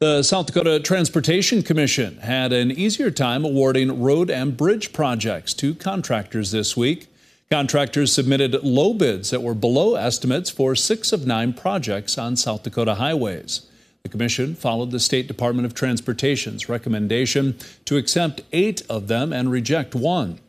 The South Dakota Transportation Commission had an easier time awarding road and bridge projects to contractors this week. Contractors submitted low bids that were below estimates for six of nine projects on South Dakota highways. The Commission followed the State Department of Transportation's recommendation to accept eight of them and reject one.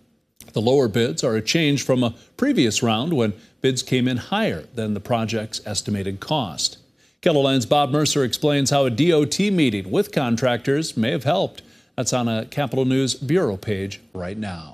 The lower bids are a change from a previous round when bids came in higher than the project's estimated cost. KELOLAND's Bob Mercer explains how a DOT meeting with contractors may have helped. That's on a Capital News Bureau page right now.